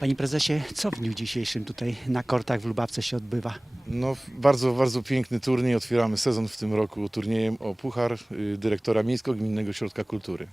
Panie prezesie, co w dniu dzisiejszym tutaj na kortach w Lubawce się odbywa? No, bardzo, bardzo piękny turniej. Otwieramy sezon w tym roku turniejem o puchar y, dyrektora Miejsko-Gminnego Ośrodka Kultury.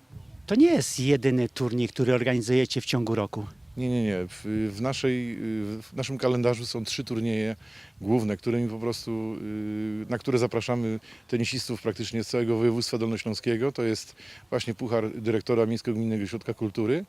To nie jest jedyny turniej, który organizujecie w ciągu roku. Nie, nie, nie. W, w, naszej, y, w naszym kalendarzu są trzy turnieje główne, którymi po prostu, y, na które zapraszamy tenisistów praktycznie z całego województwa dolnośląskiego. To jest właśnie puchar dyrektora Miejsko-Gminnego Ośrodka Kultury.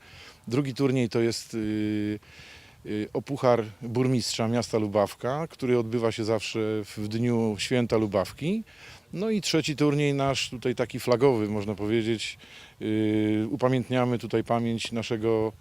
Drugi turniej to jest y, o puchar burmistrza miasta Lubawka, który odbywa się zawsze w dniu święta Lubawki. No i trzeci turniej nasz, tutaj taki flagowy można powiedzieć. Upamiętniamy tutaj pamięć naszego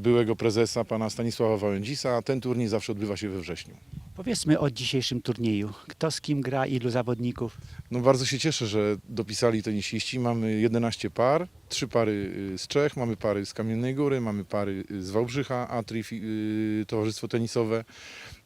byłego prezesa, pana Stanisława Wałędzisa, a ten turniej zawsze odbywa się we wrześniu. Powiedzmy o dzisiejszym turnieju. Kto z kim gra, ilu zawodników? No bardzo się cieszę, że dopisali tenisiści. Mamy 11 par, trzy pary y, z Czech, mamy pary z Kamiennej Góry, mamy pary y, z Wałbrzycha, Atrif, y, Towarzystwo Tenisowe.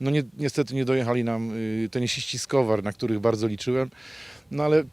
No ni niestety nie dojechali nam y, tenisiści z Kowar, na których bardzo liczyłem, no ale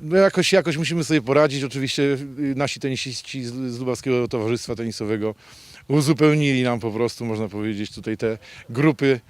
no jakoś, jakoś musimy sobie poradzić. Oczywiście y, nasi tenisiści z, Lubawskiego Towarzystwa Tenisowego uzupełnili nam po prostu, można powiedzieć, tutaj te grupy,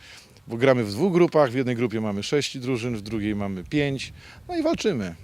bo gramy w dwóch grupach. W jednej grupie mamy sześć drużyn, w drugiej mamy pięć. No i walczymy.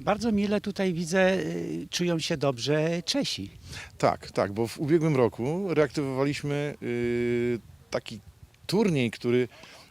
Bardzo mile tutaj widzę, y, czują się dobrze Czesi. Tak, tak, bo w ubiegłym roku reaktywowaliśmy y, taki turniej, który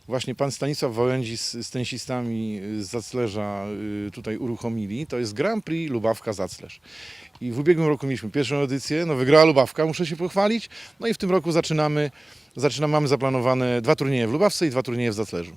właśnie pan Stanisław Wałędzi z, z tenisistami z Zaclerza y, tutaj uruchomili. To jest Grand Prix Lubawka Zaclerz. I w ubiegłym roku mieliśmy pierwszą edycję, no wygrała Lubawka, muszę się pochwalić. No i w tym roku zaczynamy, zaczynamy mamy zaplanowane dwa turnieje w Lubawce i dwa turnieje w Zaclerzu.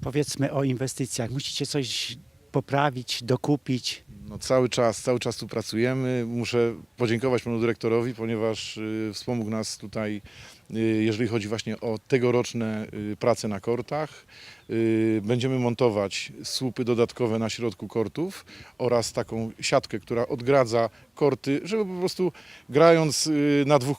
Powiedzmy o inwestycjach. Musicie coś poprawić, dokupić. No, cały czas, cały czas tu pracujemy. Muszę podziękować panu dyrektorowi, ponieważ y, wspomógł nas tutaj, y, jeżeli chodzi właśnie o tegoroczne y, prace na kortach. Y, będziemy montować słupy dodatkowe na środku kortów oraz taką siatkę, która odgradza korty, żeby po prostu grając y, na dwóch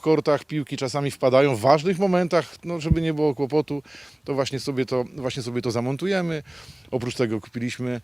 kortach piłki czasami wpadają w ważnych momentach, no, żeby nie było kłopotu, to właśnie sobie to, właśnie sobie to zamontujemy. Oprócz tego kupiliśmy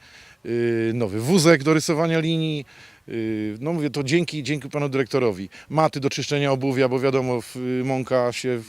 y, nowy wózek do rysowania linii. No mówię to dzięki, dzięki panu dyrektorowi. Maty do czyszczenia obuwia, bo wiadomo, w- mąka się,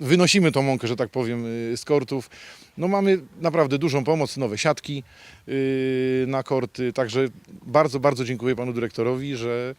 wynosimy tą mąkę, że tak powiem, y, z kortów. No mamy naprawdę dużą pomoc, nowe siatki y, na korty, także bardzo, bardzo dziękuję panu dyrektorowi, że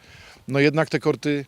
no jednak te korty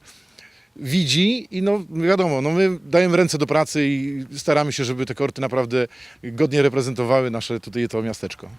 widzi i no wiadomo, no my dajemy ręce do pracy i staramy się, żeby te korty naprawdę godnie reprezentowały nasze tutaj to miasteczko.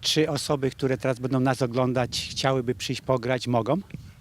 Czy osoby, które teraz będą nas oglądać, chciałyby przyjść pograć, mogą?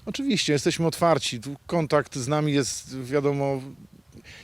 Oczywiście, jesteśmy otwarci. Kontakt z nami jest, wiadomo,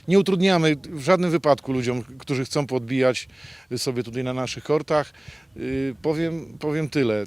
nie utrudniamy w żadnym wypadku ludziom, którzy chcą podbijać sobie tutaj na naszych kortach. Yy, Powiem, powiem tyle.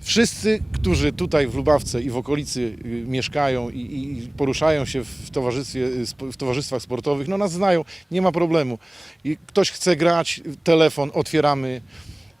Wszyscy, którzy tutaj w Lubawce i w okolicy y, mieszkają i, i poruszają się w, towarzystwie, y, w towarzystwach sportowych, no nas znają, nie ma problemu. I ktoś chce grać, telefon otwieramy,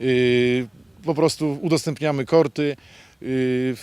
yy, po prostu udostępniamy korty. Yy,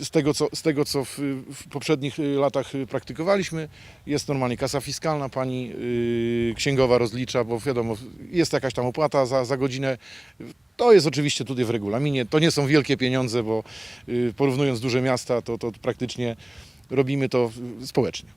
Z tego, co, z tego, co w, w poprzednich y, latach y, praktykowaliśmy, jest normalnie kasa fiskalna, pani yy, księgowa rozlicza, bo wiadomo, jest jakaś tam opłata za, za godzinę. To jest oczywiście tutaj w regulaminie. To nie są wielkie pieniądze, bo y, porównując duże miasta, to, to praktycznie robimy to społecznie.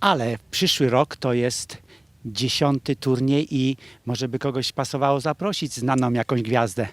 Ale przyszły rok to jest dziesiąty turniej i może by kogoś pasowało zaprosić, znaną jakąś gwiazdę.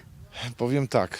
Powiem tak.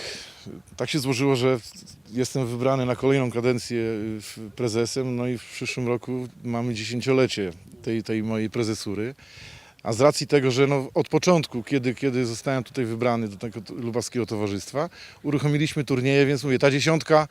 Tak się złożyło, że jestem wybrany na kolejną kadencję prezesem, no i w przyszłym roku mamy dziesięciolecie tej, tej mojej prezesury. A z racji tego, że no od początku, kiedy, kiedy zostałem tutaj wybrany do tego lubawskiego towarzystwa, uruchomiliśmy turnieje, więc mówię, ta dziesiątka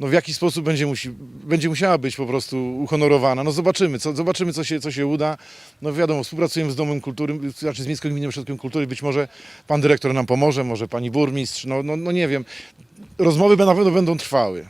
no w jaki sposób będzie, musi, będzie musiała być po prostu uhonorowana. No zobaczymy, co, zobaczymy co, się, co się uda. No wiadomo, współpracujemy z Domem Kultury, znaczy z Miejsko-Gminnym Ośrodkiem Kultury, być może pan dyrektor nam pomoże, może pani burmistrz, no, no, no nie wiem. Rozmowy pewno będą trwały.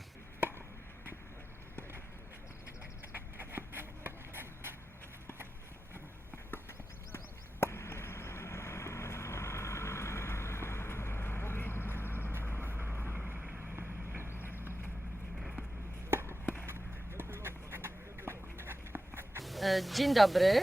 Dzień dobry.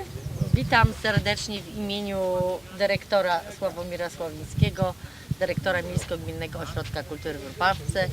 Witam serdecznie w imieniu dyrektora Sławomira Sławińskiego, dyrektora Miejsko-Gminnego Ośrodka Kultury w Lubawce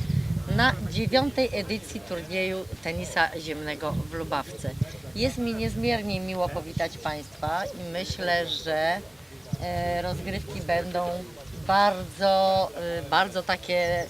na dziewiątej edycji turnieju tenisa ziemnego w Lubawce. Jest mi niezmiernie miło powitać Państwa i myślę, że e, rozgrywki będą bardzo, e, bardzo takie e,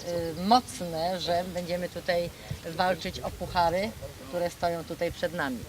mocne, że będziemy tutaj walczyć o puchary, które stoją tutaj przed nami.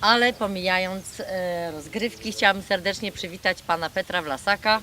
Ale pomijając e, rozgrywki, chciałabym serdecznie przywitać pana Petra Wlasaka,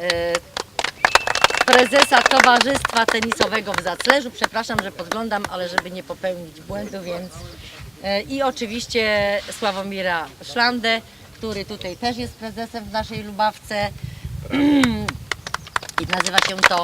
e, prezesa Towarzystwa Tenisowego w Zaclerzu. Przepraszam, że podglądam, ale żeby nie popełnić błędu, więc e, i oczywiście Sławomira Szlandę, który tutaj też jest prezesem w naszej Lubawce i nazywa się to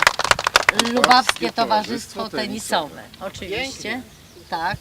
Lubawskie Towarzystwo Tenisowe. Oczywiście, tak.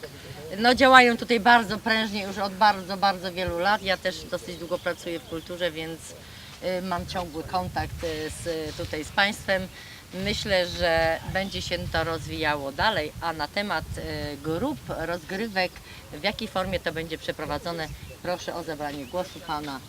No działają tutaj bardzo prężnie już od bardzo, bardzo wielu lat. Ja też dosyć długo pracuję w kulturze, więc y, mam ciągły kontakt y, z, tutaj z Państwem. Myślę, że będzie się to rozwijało dalej, a na temat y, grup, rozgrywek, w jakiej formie to będzie przeprowadzone, proszę o zabranie głosu Pana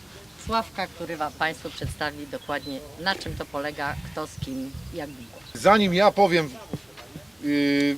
Sławka, który Wam Państwu przedstawi dokładnie na czym to polega, kto z kim, jak długo. Zanim ja powiem yy,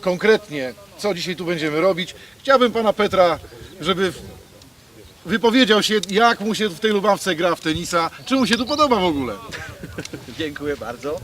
konkretnie, co dzisiaj tu będziemy robić, chciałbym pana Petra, żeby wypowiedział się, jak mu się w tej Lubawce gra w tenisa, czy mu się tu podoba w ogóle. Dziękuję bardzo.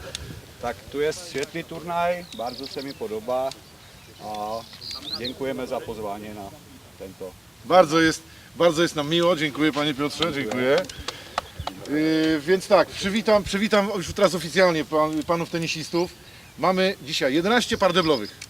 Tak, tu jest świetny turnaj, bardzo się mi podoba. A dziękujemy za pozwanie na tento. Bardzo jest, bardzo jest nam miło, dziękuję panie Piotrze, dziękuję. Yy, więc tak, przywitam, przywitam już teraz oficjalnie pan, panów tenisistów. Mamy dzisiaj 11 par deblowych.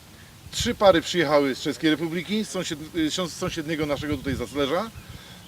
Trzy pary przyjechały z Czeskiej Republiki, z, sąsied, y, z sąsiedniego naszego tutaj Zaclerza.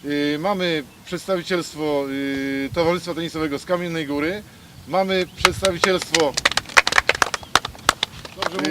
Yy, mamy przedstawicielstwo yy, Towarzystwa Tenisowego z Kamiennej Góry. Mamy przedstawicielstwo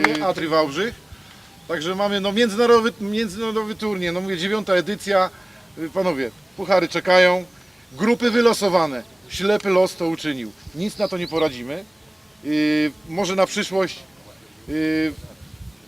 yy, Atry Wałbrzych. Także mamy no, międzynarodowy, międzynarodowy turniej, no mówię dziewiąta edycja. Y, Panowie, puchary czekają, grupy wylosowane. Ślepy los to uczynił. Nic na to nie poradzimy. Yy, może na przyszłość yy,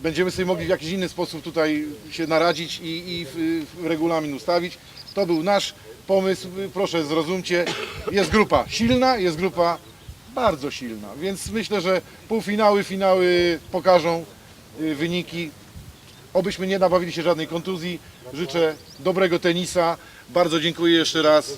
będziemy sobie mogli w jakiś inny sposób tutaj się naradzić i, i w, w regulamin ustawić. To był nasz pomysł, proszę zrozumcie. Jest grupa silna, jest grupa bardzo silna, więc myślę, że półfinały, finały pokażą y, wyniki. Obyśmy nie nabawili się żadnej kontuzji. Życzę dobrego tenisa. Bardzo dziękuję jeszcze raz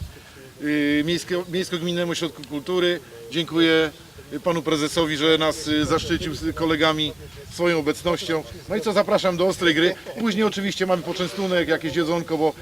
y, Miejsko- Miejsko-Gminnemu Ośrodku Kultury. Dziękuję panu prezesowi, że nas y, zaszczycił z kolegami swoją obecnością. No i co, zapraszam do ostrej gry. Później oczywiście mamy poczęstunek, jakieś jedzonko, bo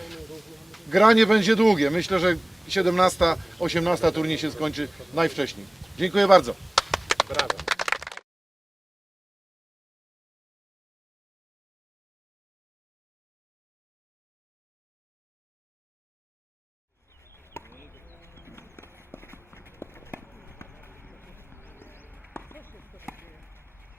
granie będzie długie. Myślę, że 17, 18 turniej się skończy najwcześniej. Dziękuję bardzo.